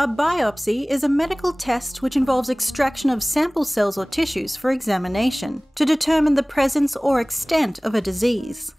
A biopsy is a medical test which involves extraction of sample cells or tissues for examination to determine the presence or extent of a disease.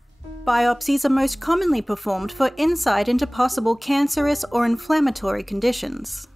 Biopsies are most commonly performed for insight into possible cancerous or inflammatory conditions.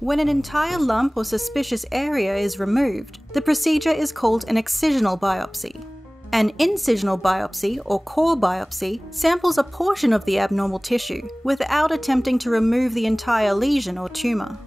When an entire lump or suspicious area is removed, the procedure is called an excisional biopsy. An incisional biopsy, or core biopsy, samples a portion of the abnormal tissue without attempting to remove the entire lesion or tumour.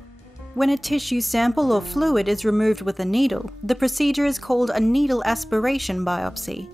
When a tissue sample or fluid is removed with a needle, the procedure is called a needle aspiration biopsy.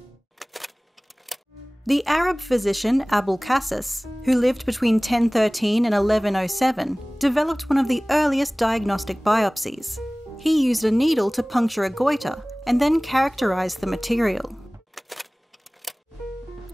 The Arab physician Abulcasis, who lived between 1013 and 1107, developed one of the earliest diagnostic biopsies. He used a needle to puncture a goiter and then characterized the material.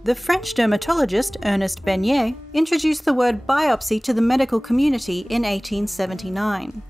The French dermatologist Ernest Besnier introduced the word biopsy to the medical community in 1879.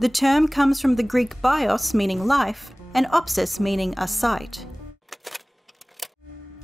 The term comes from the Greek bios meaning life and opsis meaning a sight.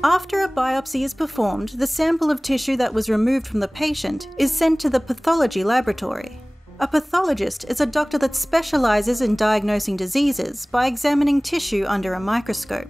After a biopsy is performed, the sample of tissue that was removed from the patient is sent to the pathology laboratory. A pathologist is a doctor that specialises in diagnosing diseases by examining tissue under a microscope.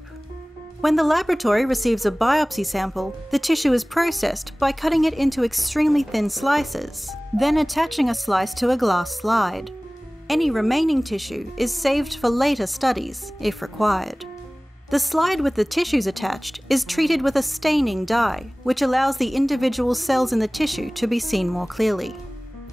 When the laboratory receives a biopsy sample, the tissue is processed by cutting it into extremely thin slices, then attaching a slice to a glass slide. Any remaining tissue is saved for later studies, if required. The slide with the tissues attached is treated with a staining dye, which allows the individual cells in the tissue to be seen more clearly.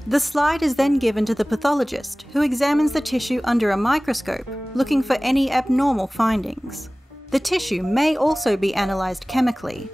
The slide is then given to the pathologist, who examines the tissue under a microscope, looking for any abnormal findings. The tissue may also be analysed chemically.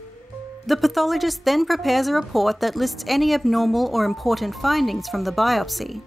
The pathologist then prepares a report that lists any abnormal or important findings from the biopsy.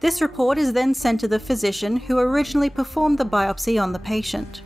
This report is then sent to the physician who originally performed the biopsy on the patient.